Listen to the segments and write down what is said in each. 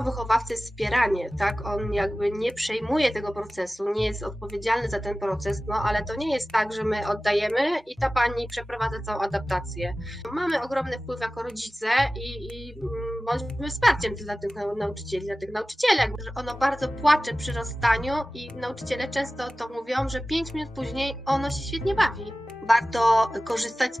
wychowawcy jest wspieranie, tak? On jakby nie przejmuje tego procesu, nie jest odpowiedzialny za ten proces, no ale to nie jest tak, że my oddajemy i ta pani przeprowadza całą adaptację. Mamy ogromny wpływ jako rodzice i, i mm, bądźmy wsparciem dla tych nau- nauczycieli, dla tych nauczycielek, ono bardzo płacze przy rozstaniu i nauczyciele często to mówią, że pięć minut później ono się świetnie bawi. Warto korzystać z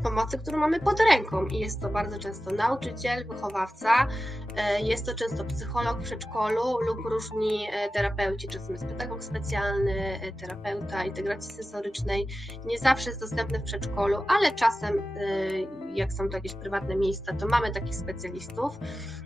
pomocy, którą mamy pod ręką i jest to bardzo często nauczyciel, wychowawca, E, Jest to często psycholog w przedszkolu lub różni e, terapeuci, czasem jest pedagog specjalny, e, terapeuta integracji sensorycznej. Nie zawsze jest dostępny w przedszkolu, ale czasem, jak są to jakieś prywatne miejsca, to mamy takich specjalistów.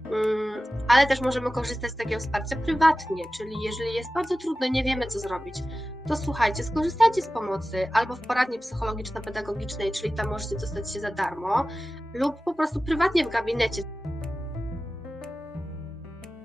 Mm, Ale też możemy korzystać z takiego wsparcia prywatnie, czyli jeżeli jest bardzo trudno i nie wiemy, co zrobić, to słuchajcie, skorzystajcie z pomocy albo w poradni psychologiczno-pedagogicznej, czyli tam możecie dostać się za darmo, lub po prostu prywatnie w gabinecie